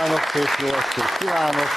kívánok, szép jó estét kívánok!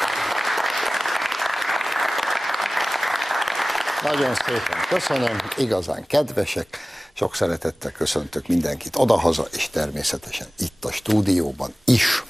Nagyon szépen köszönöm, igazán kedvesek, sok szeretettel köszöntök mindenkit odahaza, és természetesen itt a stúdióban is.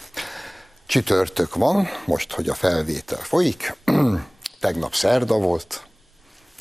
Csütörtök van, most, hogy a felvétel folyik, tegnap szerda volt,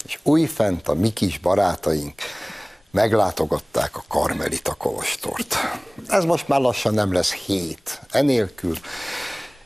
és újfent a mi kis barátaink meglátogatták a Karmelita Kolostort. Ez most már lassan nem lesz hét enélkül,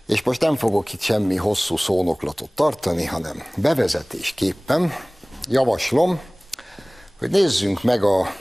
és most nem fogok itt semmi hosszú szónoklatot tartani, hanem bevezetésképpen javaslom, hogy nézzünk meg a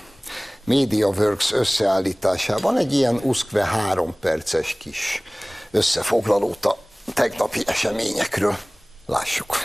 MediaWorks összeállításában egy ilyen uszkve három perces kis összefoglalót a tegnapi eseményekről. Lássuk.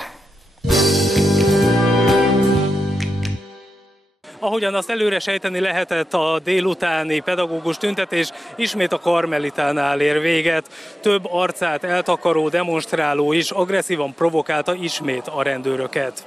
Ahogyan azt előre sejteni lehetett, a délutáni pedagógus tüntetés ismét a Karmelitánál ér véget. Több arcát eltakaró demonstráló is agresszívan provokálta ismét a rendőröket.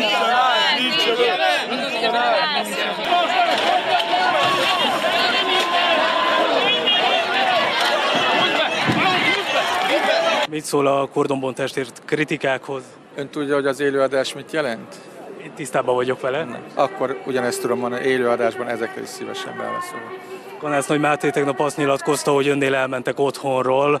Mit szól a kordonbontásért kritikákhoz? Ön tudja, hogy az élőadás mit jelent? Én tisztában vagyok vele. Akkor ugyanezt tudom mondani, élőadásban ezekre is szívesen válaszolok. Kanász Nagy Máté tegnap azt nyilatkozta, hogy önnél elmentek otthonról,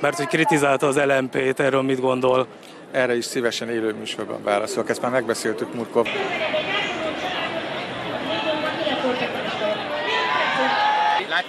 mert hogy kritizálta az LMP-t, erről mit gondol? Erre is szívesen élő műsorban válaszolok, ezt már megbeszéltük.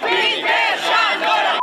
Pintér Sándor a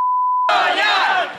anyád!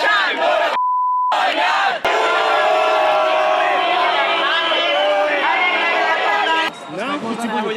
Sándor a anyád!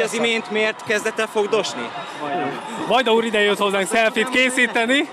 Az imént miért kezdett el fogdosni? Vajda úr ide jött hozzánk selfit készíteni.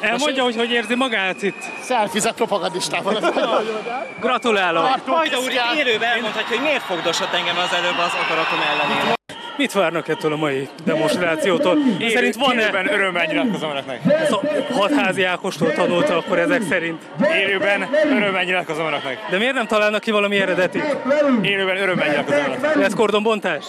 Elmondja, hogy hogy érzi magát itt. Szelfizet propagandistával. Gratulálok. Vajda úr élőben elmondhatja, hogy miért fogdosott engem az előbb az akaratom ellenére. Mit várnak ettől a mai demonstrációtól? Élő, szerint van-e? Élőben örömmel nyilatkozom önöknek. Ez a hatházi Ákostól tanulta akkor ezek szerint. Élőben örömmel nyilatkozom önöknek. De miért nem találnak ki valami eredetit? Élőben örömmel nyilatkozom önöknek. Lesz kordonbontás?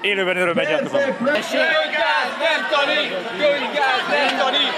Élőben örömmel nyilatkozom. Kölygáz nem tanít! Kölygáz nem tanít!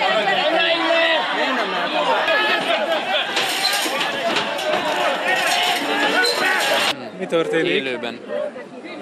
Mi történik? Élőben.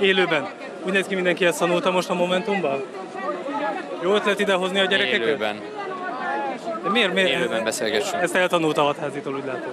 Élőben. Úgy néz ki mindenki ezt tanulta most a Momentumban? Jó ötlet idehozni a gyerekeket? Élőben. De miért? miért? Élőben beszélgessünk. Ezt eltanulta a hatházitól, úgy látom.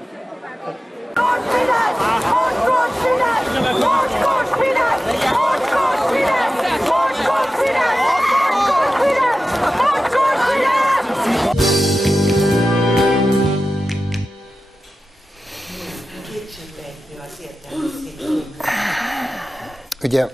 Ugye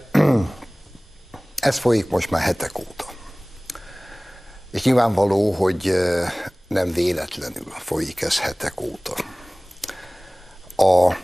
ez folyik most már hetek óta. És nyilvánvaló, hogy nem véletlenül folyik ez hetek óta. A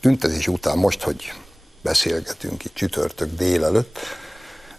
tüntetés után most, hogy beszélgetünk itt csütörtök délelőtt,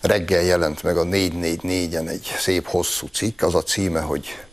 reggel jelent meg a 444-en egy szép hosszú cikk, az a címe, hogy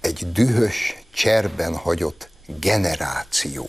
egy dühös, cserben hagyott generáció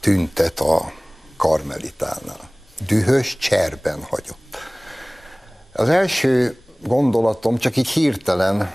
tüntet a karmelitánál. Dühös, cserben hagyott. Az első gondolatom, csak így hirtelen,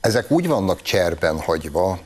ezek úgy vannak cserben hagyva,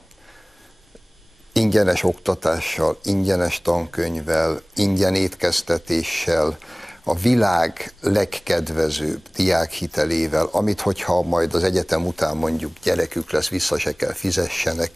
ingyenes oktatással, ingyenes tankönyvvel, ingyen étkeztetéssel, a világ legkedvezőbb diákhitelével, amit hogyha majd az egyetem után mondjuk gyerekük lesz, vissza se kell fizessenek,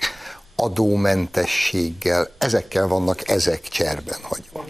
adómentességgel, ezekkel vannak ezek cserben hagyva.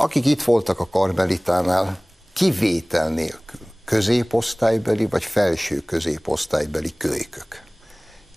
Akik itt voltak a Karmelitánál, kivétel nélkül középosztálybeli vagy felső középosztálybeli kölykök.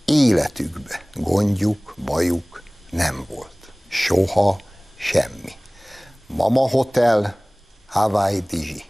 Életükbe gondjuk, bajuk nem volt. Soha semmi. Mama Hotel, Hawaii Dizsi.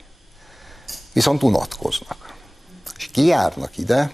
Viszont unatkoznak. És kijárnak ide,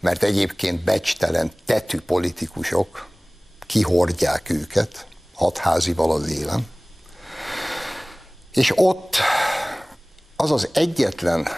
mert egyébként becstelen tetű politikusok kihordják őket, hatházival az élen, és ott az az egyetlen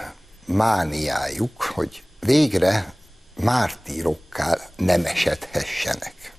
mániájuk, hogy végre mártírokká nem esedhessenek.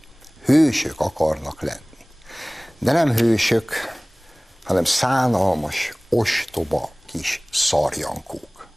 Hősök akarnak lenni. De nem hősök, hanem szánalmas, ostoba kis szarjankók.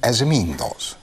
Ez mind az.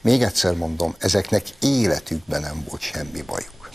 még egyszer mondom, ezeknek életükben nem volt semmi bajuk.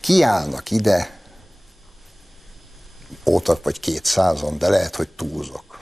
Kiállnak ide, voltak vagy kétszázan, de lehet, hogy túlzok.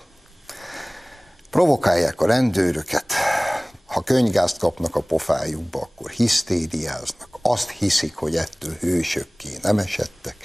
Provokálják a rendőröket, ha könygázt kapnak a pofájukba, akkor hisztériáznak, azt hiszik, hogy ettől hősökké nem esettek.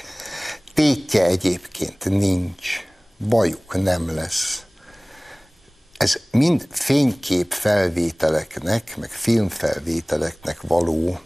Tétje egyébként nincs, bajuk nem lesz. Ez mind fénykép felvételeknek, meg filmfelvételeknek való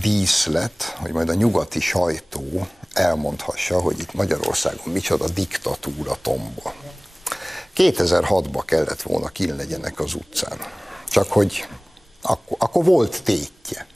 díszlet, hogy majd a nyugati sajtó elmondhassa, hogy itt Magyarországon micsoda diktatúra tombol. 2006-ba kellett volna kin legyenek az utcán. Csak hogy akkor, akkor volt tétje.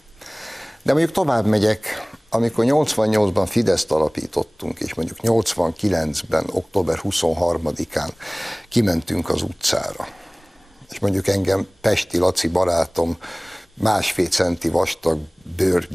De mondjuk tovább megyek, amikor 88-ban Fideszt alapítottunk, és mondjuk 89-ben, október 23-án kimentünk az utcára, és mondjuk engem Pesti Laci barátom másfél centi vastag bőr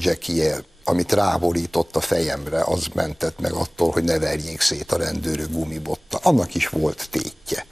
amit ráborított a fejemre, az mentett meg attól, hogy ne verjék szét a rendőrök gumibotta. Annak is volt tétje.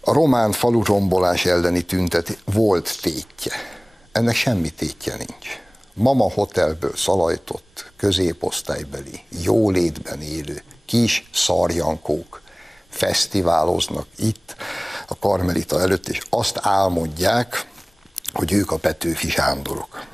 A román falu rombolás elleni tüntet volt tétje. Ennek semmi tétje nincs. Mama hotelből szalajtott, középosztálybeli, jólétben élő, kis szarjankók fesztiváloznak itt a Karmelita előtt, és azt álmodják, hogy ők a Petőfi Sándorok.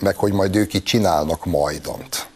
Meg hogy majd ők itt csinálnak majdant.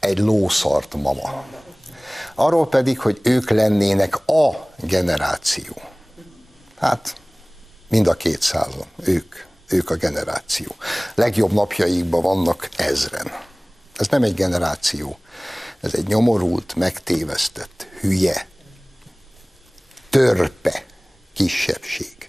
Egy lószart mama. Arról pedig, hogy ők lennének a generáció. Hát, mind a kétszázan, ők, ők a generáció. Legjobb napjaikban vannak ezren. Ez nem egy generáció, ez egy nyomorult, megtévesztett, hülye, törpe kisebbség,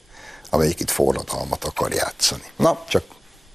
amelyik itt forradalmat akar játszani. Na, csak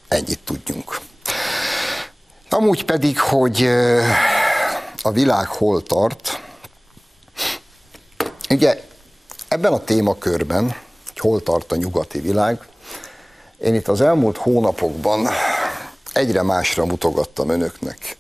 ennyit tudjunk. Amúgy pedig, hogy a világ hol tart, ugye ebben a témakörben, hogy hol tart a nyugati világ, én itt az elmúlt hónapokban egyre másra mutogattam önöknek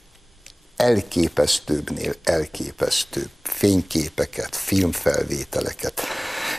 elképesztőbbnél elképesztőbb fényképeket, filmfelvételeket.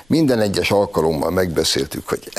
Minden egyes alkalommal megbeszéltük, hogy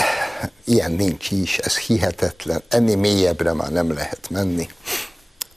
ilyen nincs is, ez hihetetlen, ennél mélyebbre már nem lehet menni.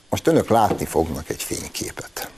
Most önök látni fognak egy fényképet.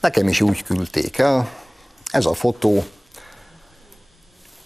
Nekem is úgy küldték el, ez a fotó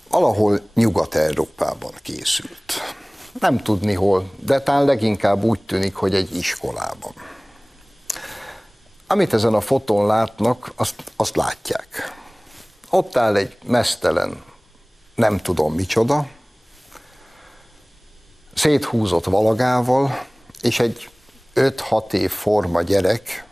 valahol Nyugat-Európában készült. Nem tudni hol, de talán leginkább úgy tűnik, hogy egy iskolában. Amit ezen a fotón látnak, azt, azt látják. Ott áll egy mesztelen, nem tudom micsoda, széthúzott valagával, és egy 5-6 év forma gyerek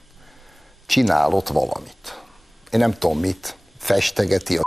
csinál ott valamit. Én nem tudom mit, festegeti a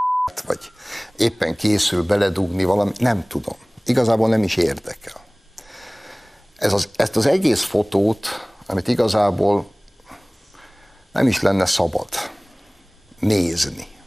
vagy éppen készül beledugni valami, nem tudom. Igazából nem is érdekel. Ez az, ezt az egész fotót, amit igazából nem is lenne szabad nézni,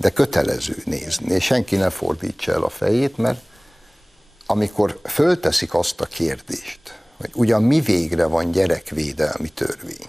de kötelező nézni, és senki ne fordítsa el a fejét, mert amikor fölteszik azt a kérdést, hogy ugyan mi végre van gyerekvédelmi törvény,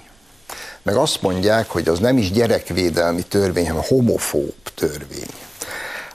meg azt mondják, hogy az nem is gyerekvédelmi törvény, hanem homofób törvény.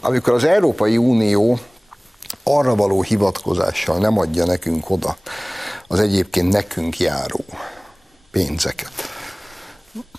Amikor az Európai Unió arra való hivatkozással nem adja nekünk oda az egyébként nekünk járó pénzeket,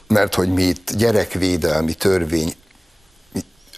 mert hogy mi itt gyerekvédelmi törvény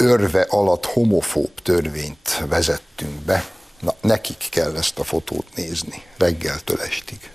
örve alatt homofób törvényt vezettünk be, na nekik kell ezt a fotót nézni reggeltől estig,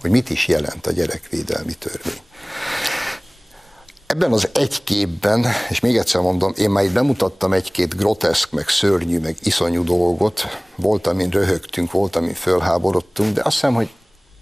hogy mit is jelent a gyerekvédelmi törvény. Ebben az egy képben, és még egyszer mondom, én már itt bemutattam egy-két groteszk, meg szörnyű, meg iszonyú dolgot, volt, amin röhögtünk, volt, amin fölháborodtunk, de azt hiszem, hogy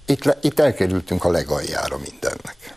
itt, le, itt elkerültünk a legaljára mindennek.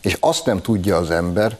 És azt nem tudja az ember,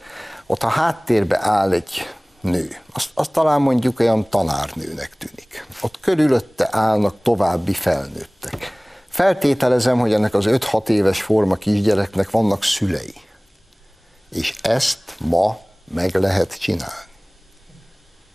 ott a háttérbe áll egy nő, azt, azt talán mondjuk olyan tanárnőnek tűnik. Ott körülötte állnak további felnőttek. Feltételezem, hogy ennek az 5-6 éves forma kisgyereknek vannak szülei és ezt ma meg lehet csinálni.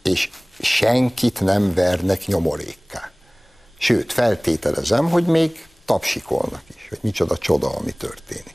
És senkit nem vernek nyomorékká. Sőt, feltételezem, hogy még tapsikolnak is, hogy micsoda csoda, ami történik.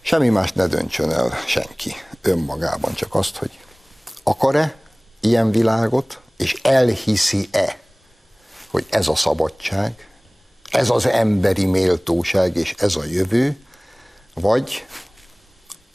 Semmi más ne döntsön el senki önmagában, csak azt, hogy akar-e ilyen világot, és elhiszi-e hogy ez a szabadság, ez az emberi méltóság és ez a jövő, vagy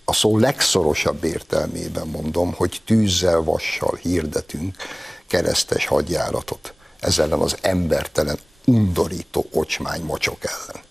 a szó legszorosabb értelmében mondom, hogy tűzzel, vassal hirdetünk keresztes hadjáratot ez ellen az embertelen, undorító ocsmány mocsok ellen.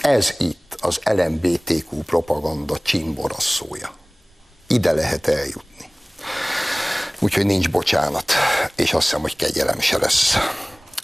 Ez itt az LMBTQ propaganda csimborasszója. Ide lehet eljutni. Úgyhogy nincs bocsánat, és azt hiszem, hogy kegyelem se lesz.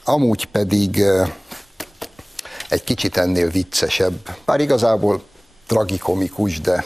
Amúgy pedig egy kicsit ennél viccesebb, bár igazából tragikomikus, de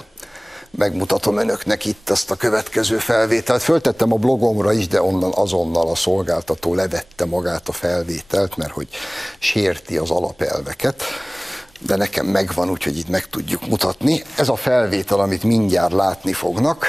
megmutatom önöknek itt azt a következő felvételt. Föltettem a blogomra is, de onnan azonnal a szolgáltató levette magát a felvételt, mert hogy sérti az alapelveket de nekem megvan, úgyhogy itt meg tudjuk mutatni. Ez a felvétel, amit mindjárt látni fognak,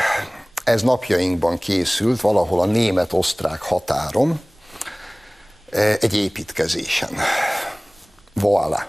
ez napjainkban készült valahol a német-osztrák határon, eh, egy építkezésen. Voilà.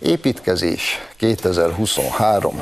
Építkezés 2023,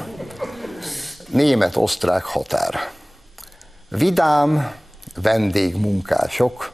német-osztrák határ. Vidám vendégmunkások,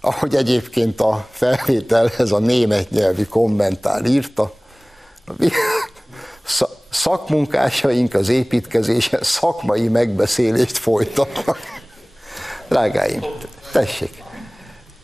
ahogy egyébként a felvételhez a német nyelvi kommentár írta, szakmunkásaink az építkezésen szakmai megbeszélést folytatnak. Drágáim, tessék,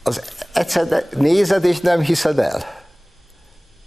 az egyszer nézed és nem hiszed el.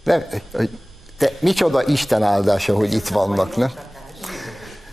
Nem, hogy te, micsoda Isten áldása, hogy itt vannak, ne?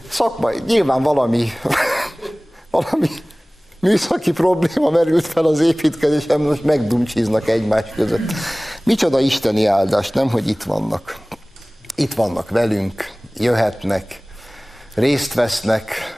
Szakmai, nyilván valami, valami műszaki probléma merült fel az építkezésen, most megdumcsiznak egymás között. Micsoda isteni áldás, nem, hogy itt vannak. Itt vannak velünk, jöhetnek, részt vesznek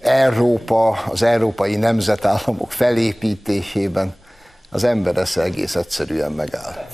Európa, az európai nemzetállamok felépítésében. Az ember ezt egész egyszerűen megáll.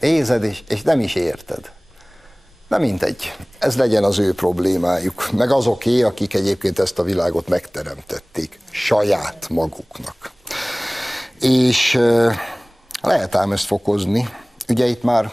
Nézed, és, és nem is érted. Na mindegy, ez legyen az ő problémájuk, meg azoké, akik egyébként ezt a világot megteremtették saját maguknak. És lehet ám ezt fokozni. Ugye itt már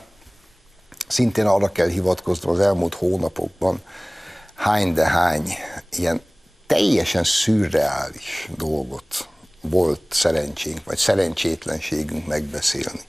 szintén arra kell hivatkoznom az elmúlt hónapokban, hány de hány ilyen teljesen szürreális dolgot volt szerencsénk, vagy szerencsétlenségünk megbeszélni.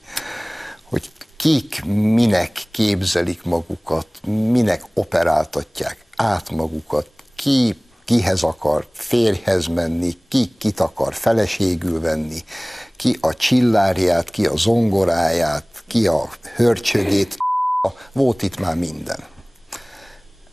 Hogy kik minek képzelik magukat, minek operáltatják át magukat, ki kihez akar férjhez menni, ki kit akar feleségül venni, ki a csillárját, ki a zongoráját, ki a hörcsögét, volt itt már minden.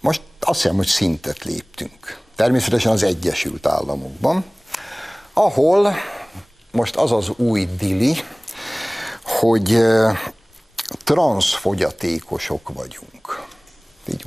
Most azt hiszem, hogy szintet léptünk. Természetesen az Egyesült Államokban, ahol most az az új dili, hogy transzfogyatékosok vagyunk. Így,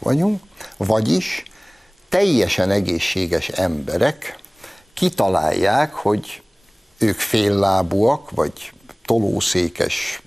vagyunk, vagyis teljesen egészséges emberek kitalálják, hogy ők féllábúak, vagy tolószékes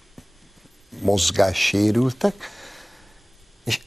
mozgássérültek, és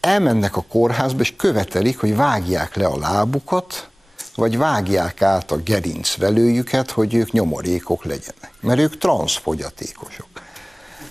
elmennek a kórházba, és követelik, hogy vágják le a lábukat, vagy vágják át a gerincvelőjüket, hogy ők nyomorékok legyenek. Mert ők transzfogyatékosok.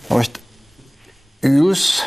Most ülsz,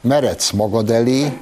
meredsz magad elé,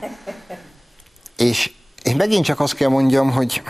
és én megint csak azt kell mondjam, hogy,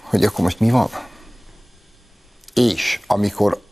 hogy akkor most mi van? És amikor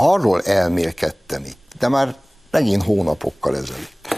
arról elmélkedtem itt, de már megint hónapokkal ezelőtt,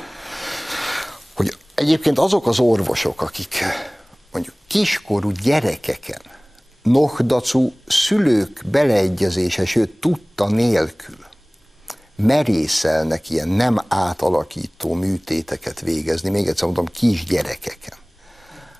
hogy egyébként azok az orvosok, akik mondjuk kiskorú gyerekeken, nohdacú szülők beleegyezése, sőt tudta nélkül merészelnek ilyen nem átalakító műtéteket végezni, még egyszer mondom, kisgyerekeken.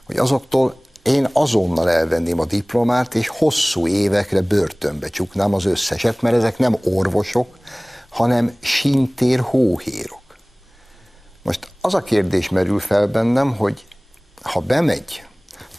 Hogy azoktól én azonnal elvenném a diplomát, és hosszú évekre börtönbe csuknám az összeset, mert ezek nem orvosok, hanem sintér hóhérok. Most az a kérdés merül fel bennem, hogy ha bemegy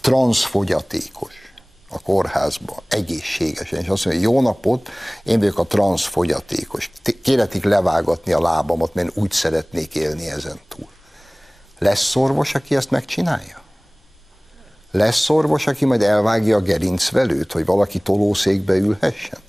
transzfogyatékos a kórházba egészségesen, és azt mondja, jó napot, én vagyok a transzfogyatékos, kéretik levágatni a lábamat, mert úgy szeretnék élni ezen túl. Lesz orvos, aki ezt megcsinálja? Lesz orvos, aki majd elvágja a gerincvelőt, hogy valaki tolószékbe ülhessen?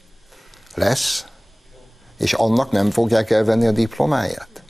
Lesz? És annak nem fogják elvenni a diplomáját?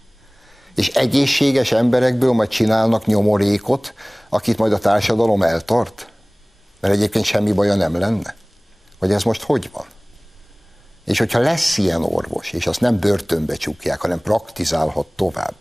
És egészséges emberekből majd csinálnak nyomorékot, akit majd a társadalom eltart? Mert egyébként semmi baja nem lenne. Vagy ez most hogy van? És hogyha lesz ilyen orvos, és azt nem börtönbe csukják, hanem praktizálhat tovább,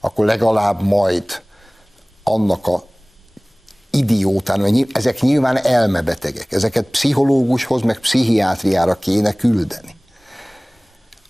akkor legalább majd annak a idiótán, mert ezek nyilván elmebetegek, ezeket pszichológushoz, meg pszichiátriára kéne küldeni.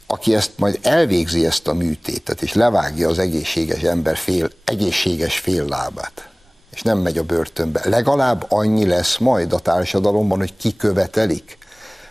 Aki ezt majd elvégzi ezt a műtétet, és levágja az egészséges ember fél, egészséges fél lábát, és nem megy a börtönbe, legalább annyi lesz majd a társadalomban, hogy kikövetelik,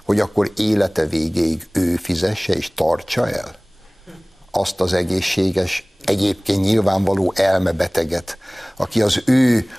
hogy akkor élete végéig ő fizesse és tartsa el azt az egészséges, egyébként nyilvánvaló elmebeteget, aki az ő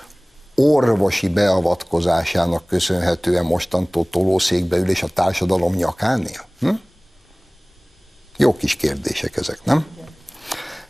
orvosi beavatkozásának köszönhetően mostantól tolószékbe ül és a társadalom nyakánél? Hm? Jó kis kérdések ezek, nem?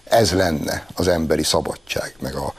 Ez lenne az emberi szabadság, meg a,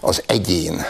az egyén,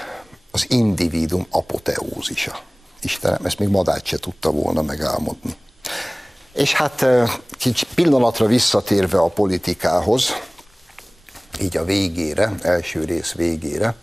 az individuum apoteózisa. Istenem, ezt még Madács se tudta volna megálmodni. És hát kicsi pillanatra visszatérve a politikához, így a végére, első rész végére,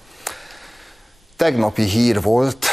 tegnapi hír volt,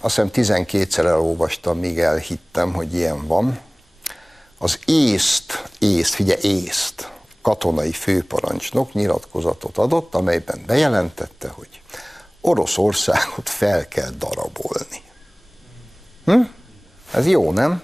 azt hiszem 12-szer elolvastam, míg elhittem, hogy ilyen van. Az észt, észt, figyelj, észt, katonai főparancsnok nyilatkozatot adott, amelyben bejelentette, hogy Oroszországot fel kell darabolni. Hm? Ez jó, nem?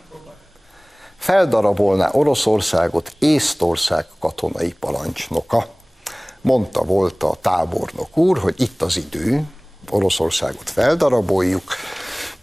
Feldarabolná Oroszországot Észtország katonai parancsnoka. Mondta volt a tábornok úr, hogy itt az idő, Oroszországot feldaraboljuk,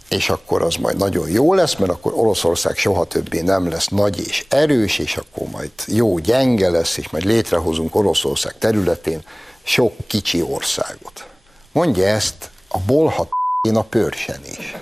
és akkor az majd nagyon jó lesz, mert akkor Oroszország soha többé nem lesz nagy és erős, és akkor majd jó gyenge lesz, és majd létrehozunk Oroszország területén sok kicsi országot. Mondja ezt a bolhat én a pörsen is.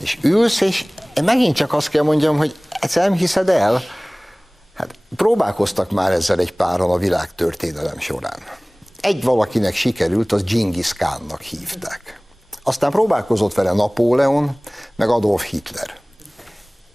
És ülsz, és megint csak azt kell mondjam, hogy ezt nem hiszed el? Hát próbálkoztak már ezzel egy páran a világtörténelem során. Egy valakinek sikerült, az Genghis Khannak hívták. Aztán próbálkozott vele Napóleon, meg Adolf Hitler.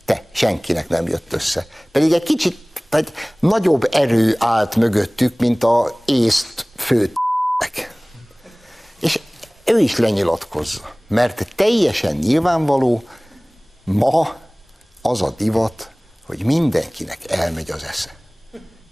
Te, senkinek nem jött össze. Pedig egy kicsit, egy nagyobb erő állt mögöttük, mint a észt főt. És ő is lenyilatkozza, mert teljesen nyilvánvaló, ma az a divat, hogy mindenkinek elmegy az esze.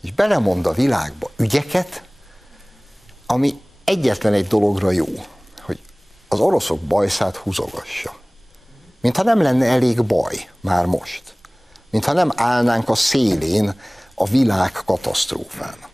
És belemond a világba ügyeket, ami egyetlen egy dologra jó, hogy az oroszok bajszát húzogassa. Mintha nem lenne elég baj már most. Mintha nem állnánk a szélén a világ katasztrófának.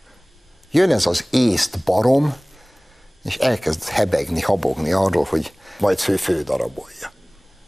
Jön ez az észt barom, és elkezd hebegni, habogni arról, hogy majd fő fő darabolja.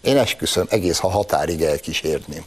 Én esküszöm, egész ha határig elkísérném.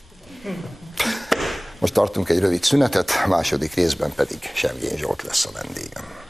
Most tartunk egy rövid szünetet, második részben pedig Semjén Zsolt lesz a vendégem.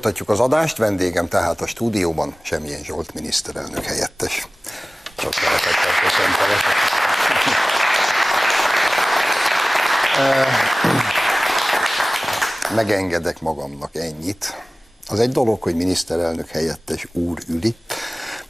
Folytatjuk az adást, vendégem tehát a stúdióban Semjén Zsolt miniszterelnök helyettes. Sok szeretettel köszöntelek. Megengedek magamnak ennyit. Az egy dolog, hogy miniszterelnök helyettes úr üli,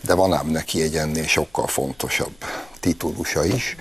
de van ám neki egy ennél sokkal fontosabb titulusa is,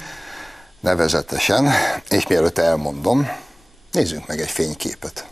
nevezetesen, és mielőtt elmondom, nézzünk meg egy fényképet.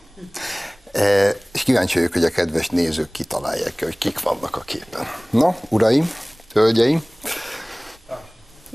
E, és kíváncsi vagyok, hogy a kedves nézők kitalálják ki, hogy kik vannak a képen. Na, uraim, hölgyeim.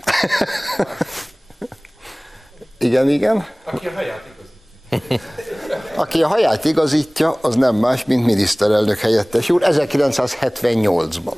igen, igen. Aki a haját igazítja. Aki a haját igazítja, az nem más, mint miniszterelnök helyettes úr 1978-ban.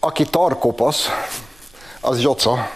Aki tarkopasz, az Zsoca,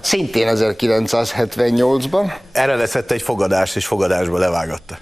szintén 1978-ban. Erre leszett egy fogadás, és fogadásba levágatta.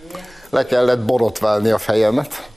Le kellett borotválni a fejemet.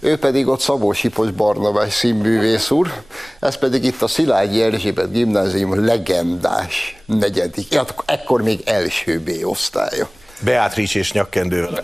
ő pedig ott Szabó Sipos Barnabás színművész úr, ez pedig itt a Szilágyi Erzsébet gimnázium legendás negyedik, hát ekkor még első B osztálya. Beatrice és nyakkendővel.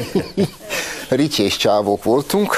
Ricsi és csávók voltunk,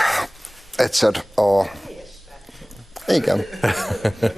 egyszer a... Igen,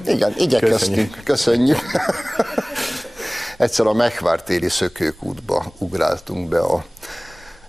igen, igyekeztünk, köszönjük. köszönjük. Egyszer a Mekvártéri szökőkútba ugráltunk be a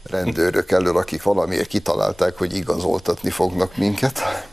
rendőrök elől, akik valamiért kitalálták, hogy igazoltatni fognak minket,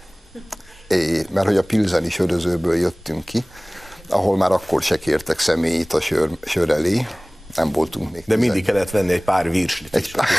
é, mert hogy a Pilzeni sörözőből jöttünk ki, ahol már akkor se kértek személyit a sör, sör elé, nem voltunk még. De mindig kellett venni egy pár virslit egy pár...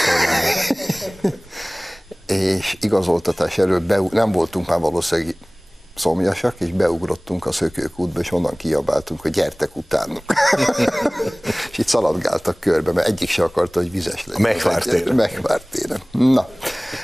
és igazoltatás elől be, nem voltunk már valószínűleg szomjasak, és beugrottunk a szökőkútba, és onnan kiabáltunk, hogy gyertek utánuk. és itt szaladgáltak körbe, mert egyik se akarta, hogy vizes legyen. Megvártéren. Megvártéren. Na,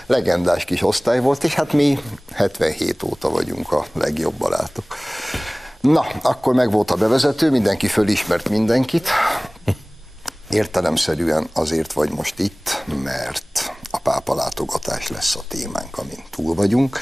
legendás kis osztály volt, és hát mi 77 óta vagyunk a legjobb barátok. Na, akkor meg volt a bevezető, mindenki fölismert mindenkit. Értelemszerűen azért vagy most itt, mert a pápa látogatás lesz a témánk, amin túl vagyunk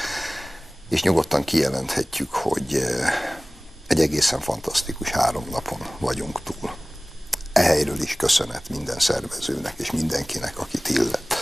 és nyugodtan kijelenthetjük, hogy eh, egy egészen fantasztikus három napon vagyunk túl. Ehelyről is köszönet minden szervezőnek és mindenkinek, akit illet.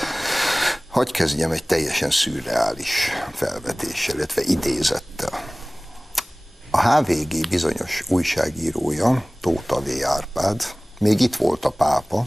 Hagy kezdjem egy teljesen szürreális felvetéssel, illetve idézettel. A HVG bizonyos újságírója, Tóta V. Árpád, még itt volt a pápa,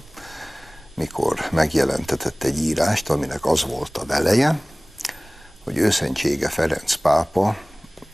mikor megjelentetett egy írást, aminek az volt a veleje, hogy őszentsége Ferenc pápa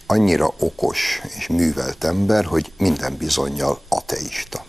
annyira okos és művelt ember, hogy minden bizonyal ateista.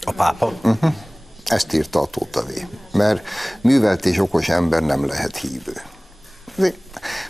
A pápa? Uh-huh. Ezt írta a Tóta v. Mert művelt és okos ember nem lehet hívő.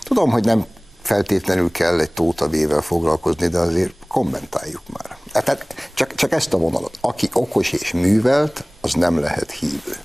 Tudom, hogy nem feltétlenül kell egy Tóta V-vel foglalkozni, de azért kommentáljuk már. Tehát csak, csak ezt a vonalat. Aki okos és művelt, az nem lehet hívő.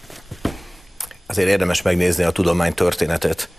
Azért érdemes megnézni a tudomány történetet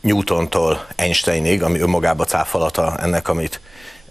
Newtontól Einsteinig, ami önmagába cáfolata ennek, amit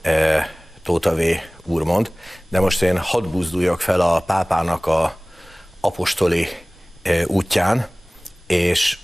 e, Tóta V. úr mond. De most én hadd buzduljak fel a pápának a apostoli e, útján, és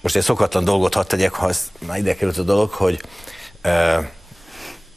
most egy szokatlan dolgot hadd tegyek, ha ez már ide került a dolog, hogy e,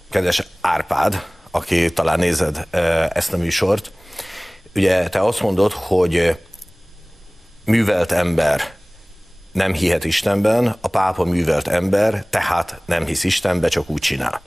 kedves Árpád, aki talán nézed e, ezt a műsort, ugye te azt mondod, hogy művelt ember nem hihet Istenben, a pápa művelt ember, tehát nem hisz Istenbe, csak úgy csinál.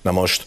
Na most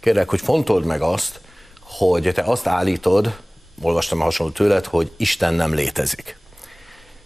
kérlek, hogy fontold meg azt, hogy te azt állítod, olvastam a hasonló tőled, hogy Isten nem létezik.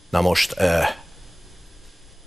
Na most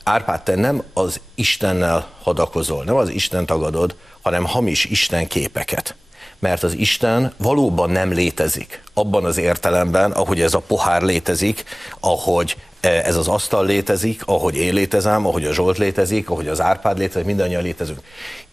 Árpád, te nem az Istennel hadakozol, nem az Isten tagadod, hanem hamis Isten képeket mert az Isten valóban nem létezik. Abban az értelemben, ahogy ez a pohár létezik, ahogy e, ez az asztal létezik, ahogy én létezem, ahogy a Zsolt létezik, ahogy az Árpád létezik, mindannyian létezünk.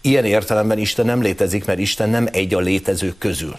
Ilyen értelemben Isten nem létezik, mert Isten nem egy a létezők közül.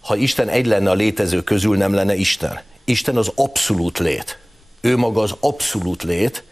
Ha Isten egy lenne a létezők közül, nem lenne Isten. Isten az abszolút lét. Ő maga az abszolút lét,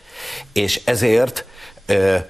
és ezért e,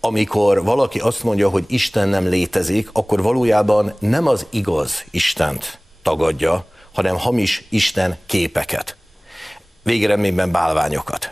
amikor valaki azt mondja, hogy Isten nem létezik, akkor valójában nem az igaz Istent tagadja, hanem hamis Isten képeket. Végereményben bálványokat.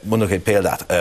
Mondok egy példát.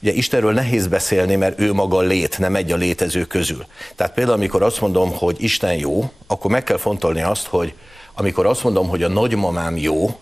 Ugye Istenről nehéz beszélni, mert ő maga lét, nem egy a létező közül. Tehát például, amikor azt mondom, hogy Isten jó, akkor meg kell fontolni azt, hogy amikor azt mondom, hogy a nagymamám jó,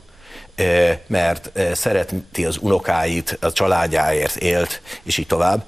mert szereti az unokáit, a családjáért élt, és így tovább,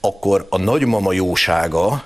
akkor a nagymama jósága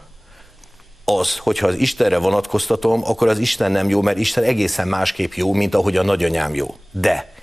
az, hogyha az Istenre vonatkoztatom, akkor az Isten nem jó, mert Isten egészen másképp jó, mint ahogy a nagyanyám jó. De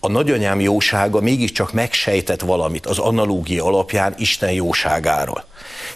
a nagyanyám jósága mégiscsak megsejtett valamit az analógia alapján Isten jóságáról.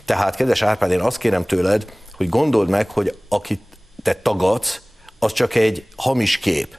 Tehát, kedves Árpád, én azt kérem tőled, hogy gondold meg, hogy akit te tagadsz, az csak egy hamis kép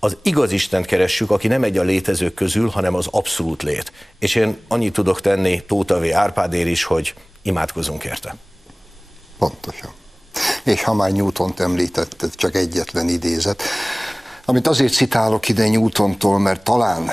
az igaz Istent keressük, aki nem egy a létezők közül, hanem az abszolút lét. És én annyit tudok tenni Tóta V. Árpádér is, hogy imádkozunk érte. Pontosan. És ha már Newton-t említetted, csak egyetlen idézet, amit azért citálok ide Newtontól, mert talán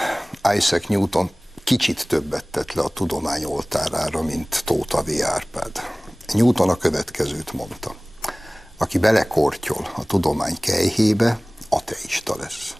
Isaac Newton kicsit többet tett le a tudomány oltárára, mint Tóta V. Árpád. Newton a következőt mondta. Aki belekortyol a tudomány kejhébe, ateista lesz.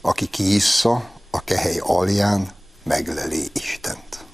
Aki kiissza kehely alján megleli Istent.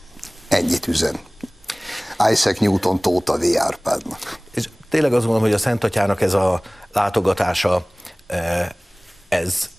Ennyit üzen. Isaac Newton Tóta V. Árpádnak. És tényleg azt gondolom, hogy a Szent Atyának ez a látogatása, eh, ez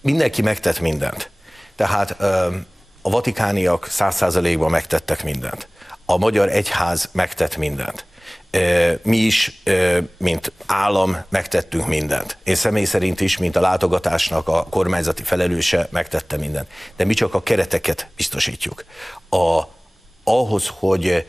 mindenki megtett mindent. Tehát eh, a vatikániak száz százalékban megtettek mindent. A magyar egyház megtett mindent. Mi is, mint állam megtettünk mindent. Én személy szerint is, mint a látogatásnak a kormányzati felelőse megtette mindent. De mi csak a kereteket biztosítjuk. A, ahhoz, hogy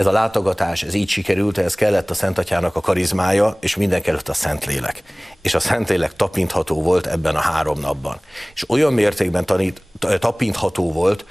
ez a látogatás, ez így sikerült, ez kellett a Szent Atyának a karizmája, és minden kellett a Szentlélek. És a Szentlélek tapintható volt ebben a három napban. És olyan mértékben tanít, tapintható volt,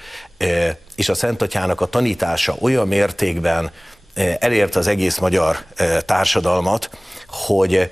és a Szent Atyának a tanítása olyan mértékben elérte az egész magyar társadalmat, hogy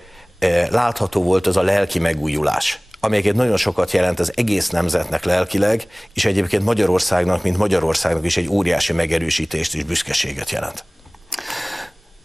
látható volt az a lelki megújulás amelyeket nagyon sokat jelent az egész nemzetnek lelkileg, és egyébként Magyarországnak, mint Magyarországnak is egy óriási megerősítést és büszkeséget jelent.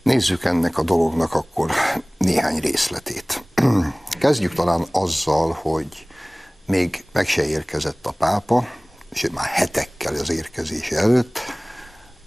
Nézzük ennek a dolognak akkor néhány részletét. Kezdjük talán azzal, hogy még meg se érkezett a pápa, és már hetekkel az érkezése előtt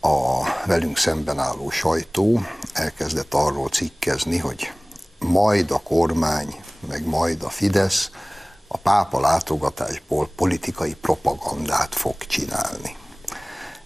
a velünk szemben álló sajtó elkezdett arról cikkezni, hogy majd a kormány, meg majd a Fidesz a pápa látogatásból politikai propagandát fog csinálni.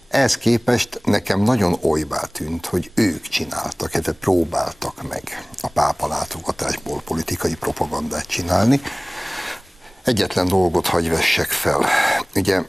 Ehhez képest nekem nagyon olybá tűnt, hogy ők csináltak, illetve próbáltak meg a pápa látogatásból politikai propagandát csinálni. Egyetlen dolgot hagy vessek fel. Ugye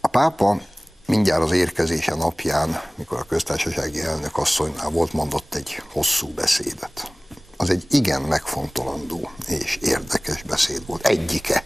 a pápa mindjárt az érkezése napján, mikor a köztársasági elnök asszonynál volt, mondott egy hosszú beszédet az egy igen megfontolandó és érdekes beszéd volt. Egyike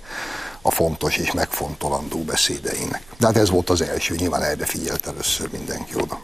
a fontos és megfontolandó beszédeinek. De hát ez volt az első, nyilván erre figyelt először mindenki oda.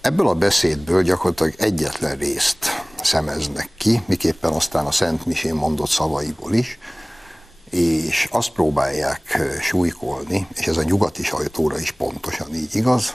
Ebből a beszédből gyakorlatilag egyetlen részt szemeznek ki, miképpen aztán a Szent Misén mondott szavaiból is, és azt próbálják súlykolni, és ez a nyugati sajtóra is pontosan így igaz,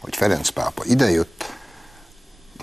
hogy Ferenc pápa idejött,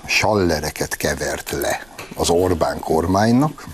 sallereket kevert le az Orbán kormánynak,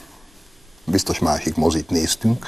biztos másik mozit néztünk,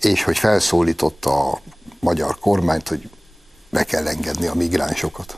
és hogy felszólította a magyar kormányt, hogy be kell engedni a migránsokat.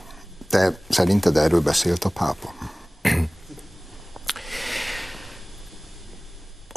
Te szerinted erről beszélt a pápa?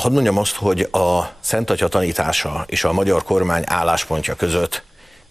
Hadd mondjam azt, hogy a Szent Atya tanítása és a magyar kormány álláspontja között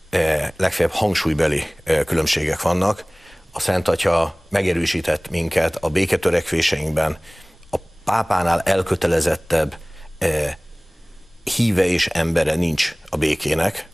eh, legfeljebb hangsúlybeli eh, különbségek vannak a Szent Atya megerősített minket a béketörekvéseinkben, a pápánál elkötelezettebb eh, híve és embere nincs a békének.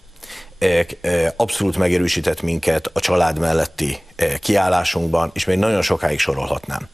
Abszolút megerősített minket a család melletti kiállásunkban, és még nagyon sokáig sorolhatnám.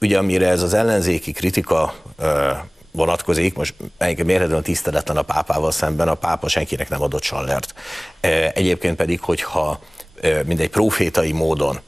Ugye amire ez az ellenzéki kritika vonatkozik, most mérhetően tiszteletlen a pápával szemben, a pápa senkinek nem adott sallert. Egyébként pedig, hogyha mindegy profétai módon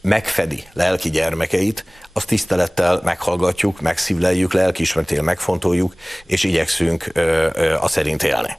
megfedi lelki gyermekeit, azt tisztelettel meghallgatjuk, megszívleljük, lelkiismeretél megfontoljuk, és igyekszünk a szerint élni.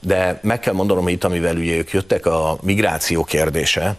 De meg kell mondanom, itt, amivel ugye ők jöttek, a migráció kérdése,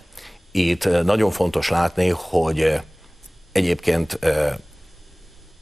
itt nagyon fontos látni, hogy egyébként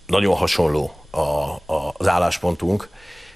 nagyon hasonló a, a, az álláspontunk,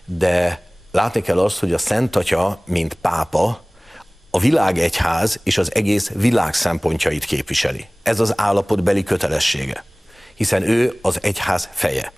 de látni kell azt, hogy a Szent Atya, mint pápa, a világegyház és az egész világ szempontjait képviseli. Ez az állapotbeli kötelessége, hiszen ő az egyház feje.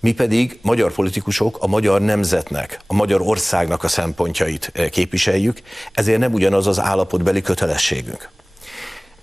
Mi pedig, magyar politikusok, a magyar nemzetnek, a magyar országnak a szempontjait képviseljük, ezért nem ugyanaz az állapotbeli kötelességünk.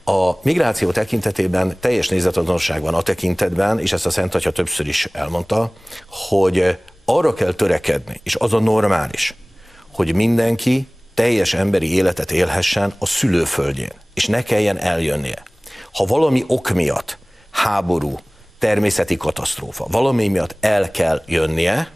A migráció tekintetében teljes nézetadonság van a tekintetben, és ezt a Szent Atya többször is elmondta, hogy arra kell törekedni, és az a normális, hogy mindenki teljes emberi életet élhessen a szülőföldjén, és ne kelljen eljönnie. Ha valami ok miatt, háború, természeti katasztrófa, valami miatt el kell jönnie,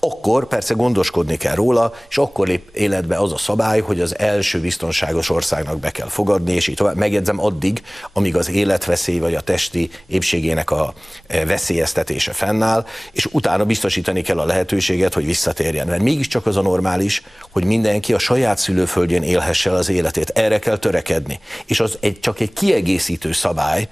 akkor persze gondoskodni kell róla, és akkor lép életbe az a szabály, hogy az első biztonságos országnak be kell fogadni, és így tovább. Megjegyzem addig, amíg az életveszély vagy a testi épségének a e, veszélyeztetése fennáll, és utána biztosítani kell a lehetőséget, hogy visszatérjen. Mert mégiscsak az a normális, hogy mindenki a saját szülőföldjén élhesse az életét. Erre kell törekedni. És az egy, csak egy kiegészítő szabály,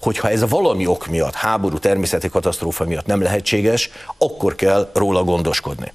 hogyha ez valami ok miatt, háború, természeti katasztrófa miatt nem lehetséges, akkor kell róla gondoskodni okoskodni.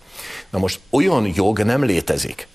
Na most olyan jog nem létezik,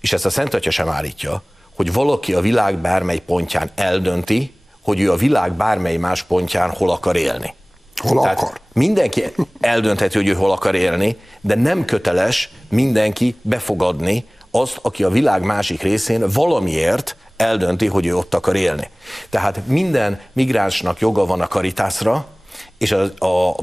és ezt a Szent Atya sem állítja, hogy valaki a világ bármely pontján eldönti, hogy ő a világ bármely más pontján hol akar élni. Hol Tehát akar? Mindenki eldöntheti, hogy ő hol akar élni, de nem köteles mindenki befogadni azt, aki a világ másik részén valamiért eldönti, hogy ő ott akar élni. Tehát minden migránsnak joga van a karitászra, és a, a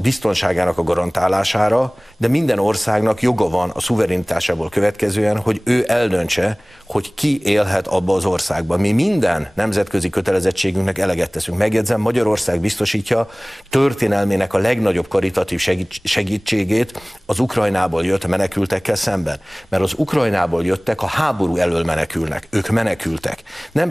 biztonságának a garantálására, de minden országnak joga van a szuverenitásából következően, hogy ő eldöntse, hogy ki élhet abba az országban. Mi minden nemzetközi kötelezettségünknek eleget teszünk. Megjegyzem, Magyarország biztosítja történelmének a legnagyobb karitatív segítségét az Ukrajnából jött menekültekkel szemben. Mert az Ukrajnából jöttek, a háború elől menekülnek. Ők menekültek. Nem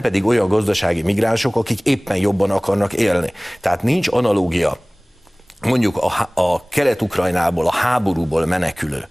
pedig olyan gazdasági migránsok, akik éppen jobban akarnak élni. Tehát nincs analógia mondjuk a, a kelet-ukrajnából, a háborúból menekülő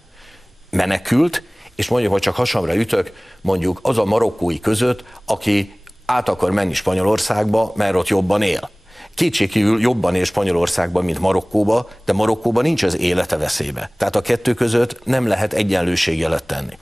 menekült, és mondjuk, hogy csak hasamra ütök, mondjuk az a marokkói között, aki át akar menni Spanyolországba, mert ott jobban él. Kétségkívül jobban él Spanyolországban, mint Marokkóba, de Marokkóban nincs az élete veszélybe. Tehát a kettő között nem lehet egyenlőségjelet tenni.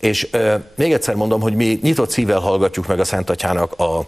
És euh, még egyszer mondom, hogy mi nyitott szívvel hallgatjuk meg a Szent Atyának a,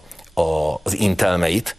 a, az intelmeit,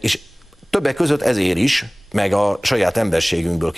és többek között ezért is, meg a saját emberségünkből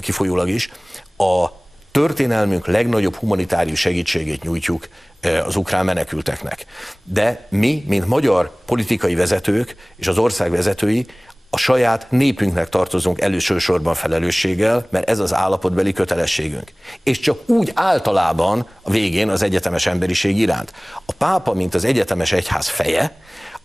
kifolyólag is, a történelmünk legnagyobb humanitárius segítségét nyújtjuk eh, az ukrán menekülteknek. De mi, mint magyar politikai vezetők és az ország vezetői, a saját népünknek tartozunk elősősorban felelősséggel, mert ez az állapotbeli kötelességünk. És csak úgy általában a végén az egyetemes emberiség iránt. A pápa, mint az egyetemes egyház feje,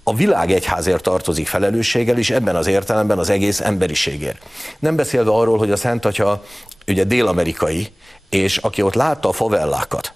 a világ egyházért tartozik felelősséggel, és ebben az értelemben az egész emberiségért. Nem beszélve arról, hogy a Szent Atya ugye dél-amerikai, és aki ott látta a favellákat,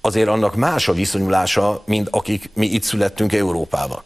azért annak más a viszonyulása, mint akik mi itt születtünk Európában.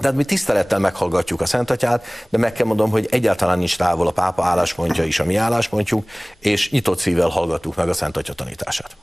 Tehát mi tisztelettel meghallgatjuk a Szent Atyát, de meg kell mondom, hogy egyáltalán nincs távol a pápa álláspontja is a mi álláspontjuk, és nyitott szívvel hallgattuk meg a Szent Atya tanítását.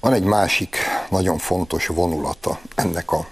Van egy másik nagyon fontos vonulata ennek a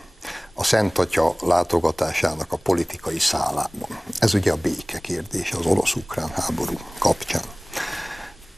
a Szent Atya látogatásának a politikai szálában. Ez ugye a béke kérdése az orosz-ukrán háború kapcsán.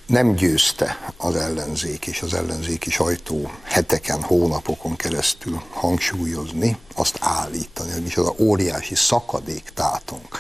Nem győzte az ellenzék és az ellenzéki sajtó heteken, hónapokon keresztül hangsúlyozni, azt állítani, hogy is az a óriási szakadék tátunk.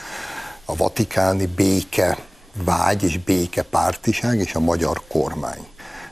A vatikáni béke vágy és béke pártiság és a magyar kormány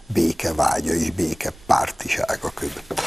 béke vágya és béke pártisága között.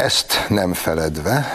Ezt nem feledve,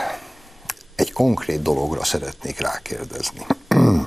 egy konkrét dologra szeretnék rákérdezni.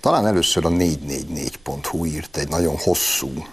Talán először a 444.hu írt egy nagyon hosszú,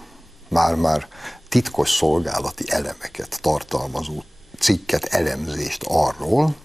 már-már titkos szolgálati elemeket tartalmazó cikket, elemzést arról,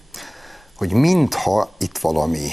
hogy mintha itt valami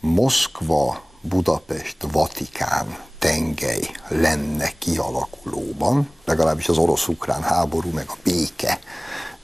Moszkva, Budapest, Vatikán tengely lenne kialakulóban, legalábbis az orosz-ukrán háború, meg a béke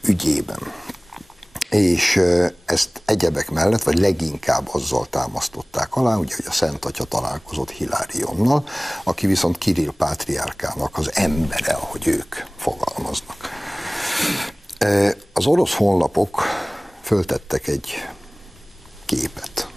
ügyében. És ezt egyebek mellett, vagy leginkább azzal támasztották alá, ugye, hogy a Szent Atya találkozott Hilárionnal, aki viszont Kirill Pátriárkának az embere, ahogy ők fogalmaznak. Az orosz honlapok föltettek egy képet,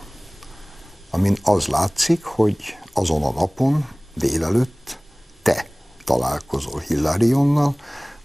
amin az látszik, hogy azon a napon, délelőtt te találkozol Hilárionnal,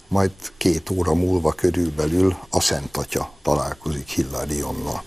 majd két óra múlva körülbelül a Szent Atya találkozik Hillarionnal.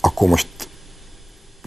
Akkor most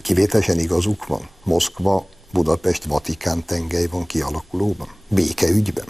kivételesen igazuk van? Moszkva, Budapest, Vatikán tengely van kialakulóban? Békeügyben?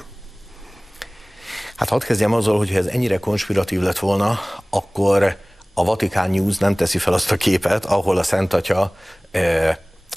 Hát hadd kezdjem azzal, hogy ha ez ennyire konspiratív lett volna, akkor a Vatikán News nem teszi fel azt a képet, ahol a Szent Atya e,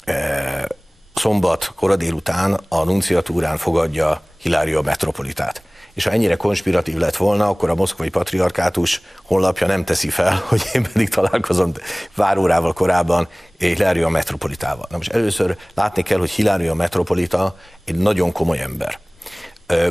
e, szombat kora délután a nunciatúrán fogadja Hilária metropolitát és ha ennyire konspiratív lett volna, akkor a moszkvai patriarkátus honlapja nem teszi fel, hogy én pedig találkozom pár órával korábban Hilária metropolitával. Na most először látni kell, hogy Hilária metropolita egy nagyon komoly ember.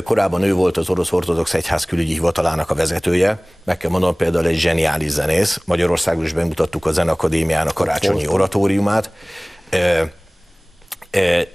Korábban ő volt az orosz ortodox egyház külügyi hivatalának a vezetője, meg kell mondanom például egy zseniális zenész. Magyarországon is bemutattuk a Zenakadémiának karácsonyi oratóriumát.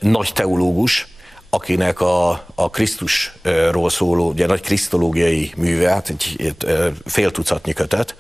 Nagy teológus, akinek a, a Krisztusról szóló, ugye nagy krisztológiai műve, hát egy, egy fél tucatnyi kötet,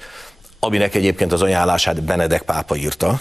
aminek egyébként az ajánlását Benedek pápa írta,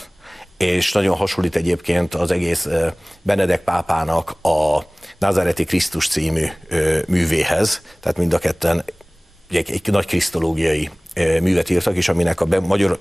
és nagyon hasonlít egyébként az egész Benedek pápának a Nazareti Krisztus című művéhez, tehát mind a ketten egy, egy nagy krisztológiai művet írtak, és aminek a be, magyar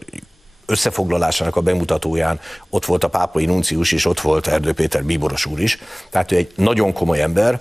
összefoglalásának a bemutatóján ott volt a pápai nuncius, és ott volt Erdő Péter Bíboros úr is. Tehát ő egy nagyon komoly ember,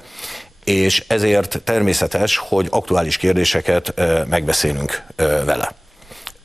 és ezért természetes, hogy aktuális kérdéseket megbeszélünk vele.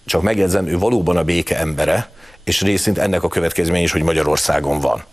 Csak megjegyzem, ő valóban a béke embere, és részint ennek a következmény is, hogy Magyarországon van.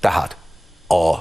Tehát a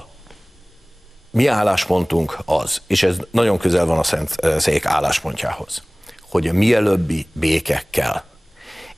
mi álláspontunk az, és ez nagyon közel van a Szent Szék álláspontjához, hogy a mielőbbi béke kell.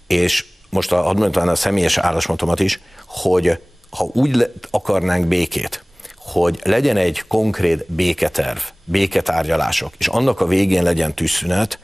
És most a, mondtam a személyes álláspontomat is, hogy ha úgy le, akarnánk békét, hogy legyen egy konkrét béketerv, béketárgyalások, és annak a végén legyen tűzszünet,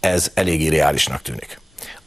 ez elég irreálisnak tűnik.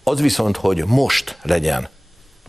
Az viszont, hogy most legyen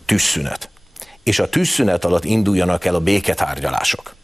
tűzszünet, és a tűzszünet alatt induljanak el a béketárgyalások,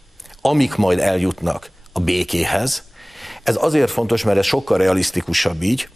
amik majd eljutnak a békéhez, ez azért fontos, mert ez sokkal realisztikusabb így,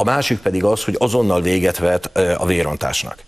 a másik pedig az, hogy azonnal véget vet a vérontásnak.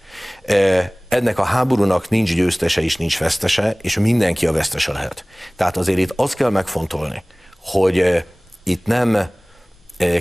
Ennek a háborúnak nincs győztese és nincs vesztese, és mindenki a vesztese lehet. Tehát azért itt azt kell megfontolni, hogy itt nem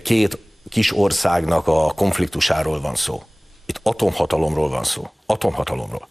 két kis országnak a konfliktusáról van szó. Itt atomhatalomról van szó. Atomhatalomról.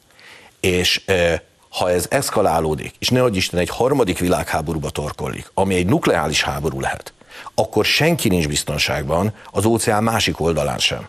És ha ez eszkalálódik, és ne Isten egy harmadik világháborúba torkollik, ami egy nukleáris háború lehet, akkor senki nincs biztonságban az óceán másik oldalán sem.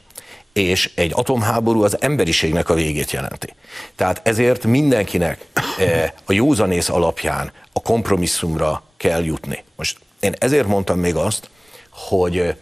És egy atomháború az emberiségnek a végét jelenti. Tehát ezért mindenkinek eh, a józanész alapján a kompromisszumra kell jutni. Most én ezért mondtam még azt, hogy eh,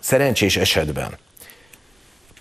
szerencsés esetben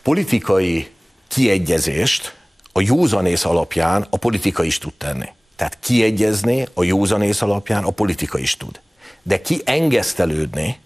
politikai kiegyezést a józanész alapján a politika is tud tenni. Tehát kiegyezni a józanész alapján a politika is tud. De kiengesztelődni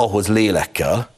ahhoz lélekkel,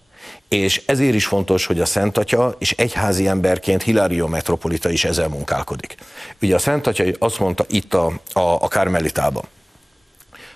és ezért is fontos, hogy a Szent Atya és egyházi emberként Hilario Metropolita is ezzel munkálkodik. Ugye a Szent Atya azt mondta itt a, a, a Kármelitában,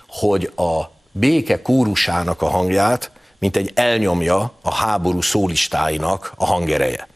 hogy a béke kórusának a hangját, mint egy elnyomja a háború szólistáinak a hangereje.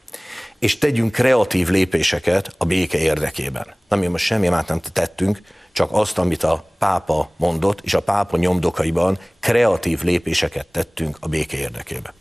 És tegyünk kreatív lépéseket a béke érdekében. Na mi most semmi más nem tettünk, csak azt, amit a pápa mondott, és a pápa nyomdokaiban kreatív lépéseket tettünk a béke érdekében.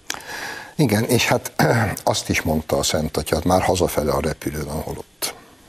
Igen, és hát azt is mondta a Szent Atyát már hazafele a repülőn, ahol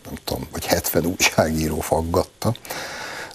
nem tudom, vagy 70 újságíró faggatta,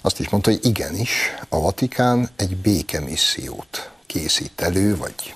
azt is mondta, hogy igenis, a Vatikán egy békemissziót készít elő, vagy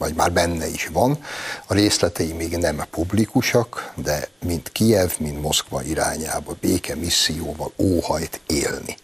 vagy már benne is van. A részletei még nem publikusak, de mind Kiev, mind Moszkva irányába béke misszióval óhajt élni.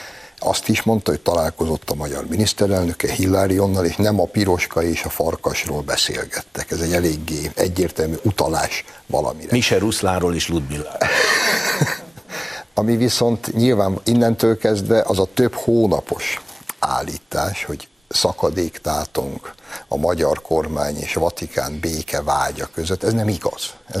Azt is mondta, hogy találkozott a magyar miniszterelnöke Hillárionnal, és nem a piroska és a farkasról beszélgettek. Ez egy eléggé egyértelmű utalás valamire. Mise Ruszláról is Ludmilla. Ami viszont nyilván innentől kezdve az a több hónapos állítás, hogy szakadéktáltunk a magyar kormány és a Vatikán béke vágya között. Ez nem igaz. Ez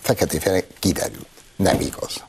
feketén kiderül. Nem igaz.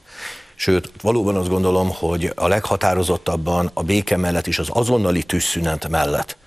Sőt, valóban azt gondolom, hogy a leghatározottabban a béke mellett is az azonnali tűzszünet mellett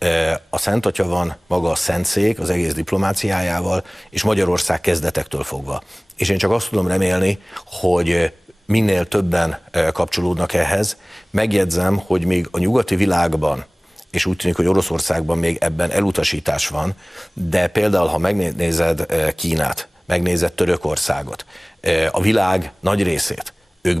a Szent Atya van, maga a Szentszék az egész diplomáciájával, és Magyarország kezdetektől fogva. És én csak azt tudom remélni, hogy minél többen kapcsolódnak ehhez. Megjegyzem, hogy még a nyugati világban és úgy tűnik, hogy Oroszországban még ebben elutasítás van, de például, ha megnézed eh, Kínát, megnézed Törökországot, eh, a világ nagy részét, ők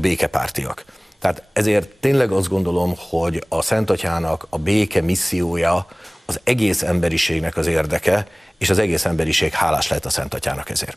békepártiak. Tehát ezért tényleg azt gondolom, hogy a Szent Atyának a béke missziója az egész emberiségnek az érdeke, és az egész emberiség hálás lehet a Szent Atyának ezért.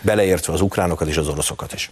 Beleértve az ukránokat és az oroszokat is.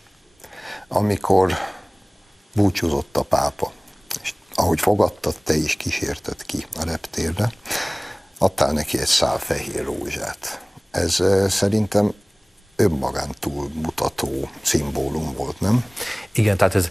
Amikor búcsúzott a pápa, ahogy fogadtad, te is kísérted ki a reptérre, adtál neki egy szál fehér rózsát. Ez szerintem önmagán túlmutató szimbólum volt, nem? Igen, tehát ez,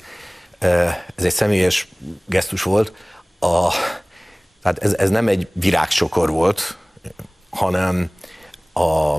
ez egy személyes gesztus volt. A, tehát ez, ez nem egy virágsokor volt, hanem a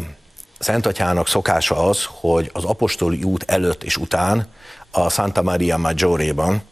Szent Atyának szokása az, hogy az apostoli út előtt és után a Santa Maria Maggiore-ban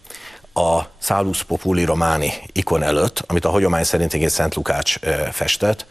a Salus Populi Romani ikon előtt, amit a hagyomány szerint egy Szent Lukács festett,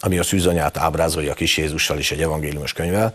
ami a szűzanyát ábrázolja a kis Jézussal és egy evangéliumos könyvvel,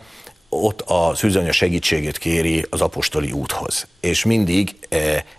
ott a szűzanya segítségét kéri az apostoli úthoz, és mindig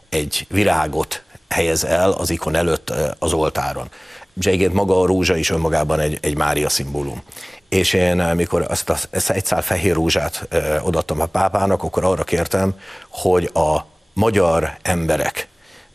egy virágot helyez el az ikon előtt az oltáron. És egyébként maga a rózsa is önmagában egy, egy Mária szimbólum. És én, amikor azt, ezt egy szál fehér rózsát odaadtam a pápának, akkor arra kértem, hogy a magyar emberek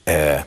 eh,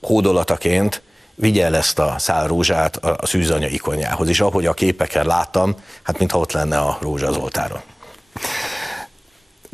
hódolataként vigye el ezt a szál rózsát a, szűzanya ikonjához, és ahogy a képeken láttam, hát mintha ott lenne a rózsa az oltáron.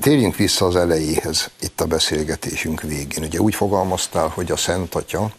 Térjünk vissza az elejéhez, itt a beszélgetésünk végén. Ugye úgy fogalmaztál, hogy a Szent Atya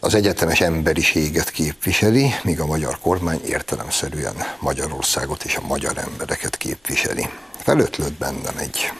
az egyetemes emberiséget képviseli, míg a magyar kormány értelemszerűen Magyarországot és a magyar embereket képviseli. Felötlött bennem egy,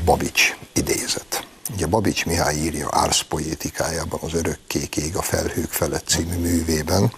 egy Babics idézet. Ugye Babics Mihály írja Ársz poétikájában, az Örökkék ég a felhők felett című művében,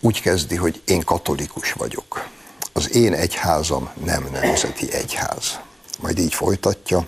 úgy kezdi, hogy én katolikus vagyok. Az én egyházam nem nemzeti egyház. Majd így folytatja,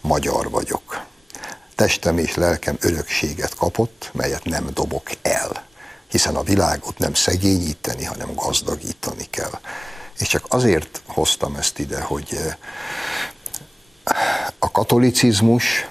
magyar vagyok. Testem és lelkem örökséget kapott, melyet nem dobok el, hiszen a világot nem szegényíteni, hanem gazdagítani kell. És csak azért hoztam ezt ide, hogy eh, a katolicizmus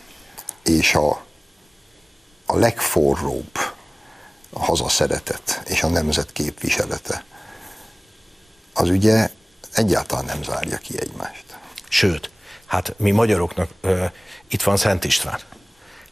és a, a legforróbb a hazaszeretet és a nemzet képviselete, az ugye egyáltalán nem zárja ki egymást. Sőt, hát mi magyaroknak uh, itt van Szent István.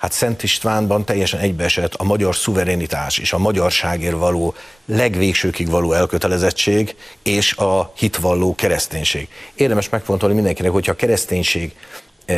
Hát Szent Istvánban teljesen egybeesett a magyar szuverenitás és a magyarságért való legvégsőkig való elkötelezettség és a hitvalló kereszténység. Érdemes megfontolni mindenkinek, hogyha a kereszténység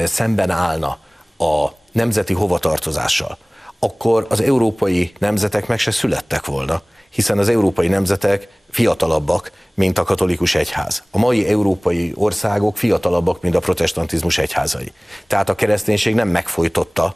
szemben állna a nemzeti hovatartozással, akkor az európai nemzetek meg se születtek volna, hiszen az európai nemzetek fiatalabbak, mint a katolikus egyház. A mai európai országok fiatalabbak, mint a protestantizmus egyházai. Tehát a kereszténység nem megfojtotta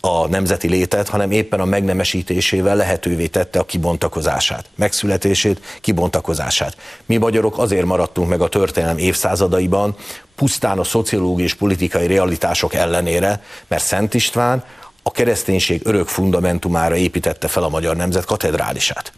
a nemzeti létet, hanem éppen a megnemesítésével lehetővé tette a kibontakozását, megszületését, kibontakozását. Mi magyarok azért maradtunk meg a történelem évszázadaiban, pusztán a szociológiai és politikai realitások ellenére, mert Szent István a kereszténység örök fundamentumára építette fel a magyar nemzet katedrálisát.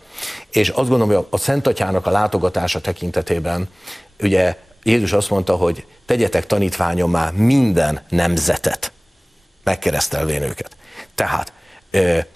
És azt gondolom, hogy a Szent Atyának a látogatása tekintetében, ugye Jézus azt mondta, hogy tegyetek tanítványommá minden nemzetet, megkeresztelvén őket. Tehát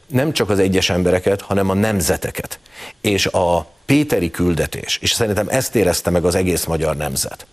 nem csak az egyes embereket, hanem a nemzeteket. És a Péteri küldetés, és szerintem ezt érezte meg az egész magyar nemzet.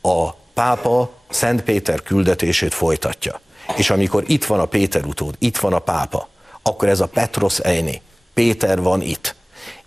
A pápa Szent Péter küldetését folytatja. És amikor itt van a Péter utód, itt van a pápa, akkor ez a Petros Eini, Péter van itt.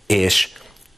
És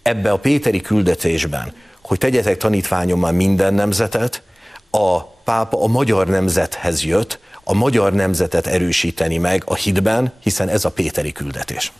ebbe a Péteri küldetésben, hogy tegyetek tanítványommal minden nemzetet, a pápa a magyar nemzethez jött, a magyar nemzetet erősíteni meg a hitben, hiszen ez a Péteri küldetés.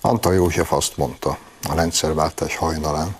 Antal József azt mondta a rendszerváltás hajnalán,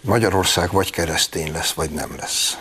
Magyarország vagy keresztény lesz, vagy nem lesz.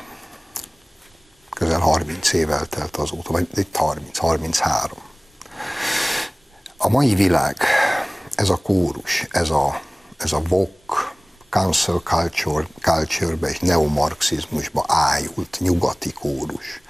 Közel 30 év eltelt azóta, vagy itt 30, 33. A mai világ, ez a kórus, ez a, ez a vok, cancel culture, culture-be és neomarxizmusba ájult nyugati kórus,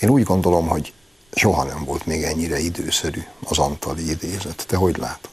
én úgy gondolom, hogy soha nem volt még ennyire időszerű az Antali idézet. Te hogy látod?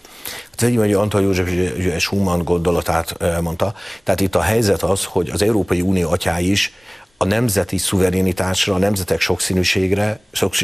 Hát egy hogy Antal József Schumann gondolatát mondta. Tehát itt a helyzet az, hogy az Európai Unió atyái is a nemzeti szuverenitásra, a nemzetek sokszínűségre,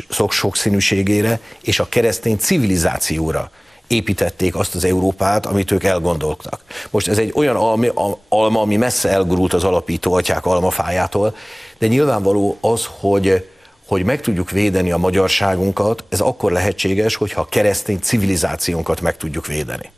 sok, sokszínűségére és a keresztény civilizációra építették azt az Európát, amit ők elgondoltak. Most ez egy olyan alma, alma ami messze elgurult az alapító atyák almafájától, de nyilvánvaló az, hogy hogy meg tudjuk védeni a magyarságunkat, ez akkor lehetséges, hogyha a keresztény civilizációnkat meg tudjuk védeni.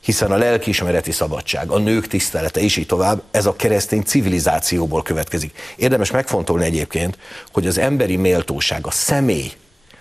Hiszen a lelkiismereti szabadság, a nők tisztelete és így tovább, ez a keresztény civilizációból következik. Érdemes megfontolni egyébként, hogy az emberi méltóság, a személy,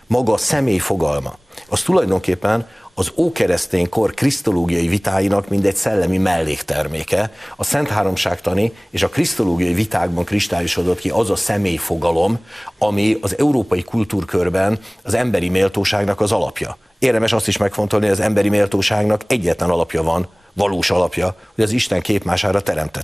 maga a személy fogalma, az tulajdonképpen az ókeresztény kor krisztológiai vitáinak mindegy szellemi mellékterméke. A Szent Háromságtani és a krisztológiai vitákban kristályosodott ki az a személyfogalom, ami az európai kultúrkörben az emberi méltóságnak az alapja. Érdemes azt is megfontolni, hogy az emberi méltóságnak egyetlen alapja van, valós alapja, hogy az Isten képmására teremtettünk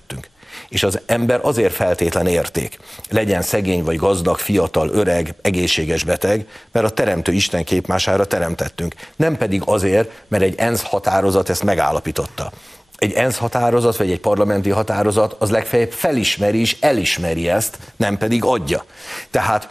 és az ember azért feltétlen érték, legyen szegény vagy gazdag, fiatal, öreg, egészséges, beteg, mert a teremtő Isten képmására teremtettünk. Nem pedig azért, mert egy ENSZ határozat ezt megállapította. egy ENSZ határozat, vagy egy parlamenti határozat, az legfeljebb felismeri és elismeri ezt, nem pedig adja. Tehát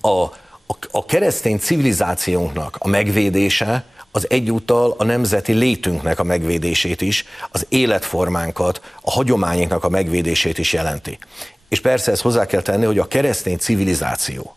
a, a, a keresztény civilizációnknak a megvédése az egyúttal a nemzeti létünknek a megvédését is, az életformánkat, a hagyományoknak a megvédését is jelenti. És persze ezt hozzá kell tenni, hogy a keresztény civilizáció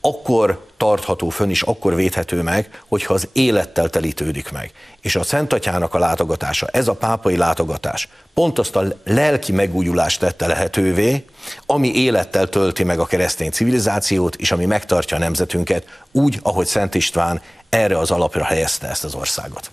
akkor tartható fönn és akkor védhető meg, hogyha az élettel telítődik meg. És a Szent Atyának a látogatása, ez a pápai látogatás pont azt a lelki megújulást tette lehetővé, ami élettel tölti meg a keresztény civilizációt, és ami megtartja a nemzetünket úgy, ahogy Szent István erre az alapra helyezte ezt az országot.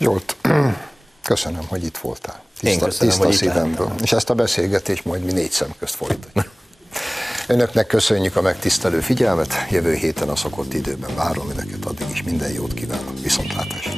Zsolt, köszönöm, hogy itt voltál. Tiszta, Én köszönöm, tiszta hogy itt szívemből. És ezt a beszélgetést majd mi négy szem közt folytatjuk. Önöknek köszönjük a megtisztelő figyelmet, jövő héten a szokott időben várom önöket, addig is minden jót kívánok, viszontlátásra!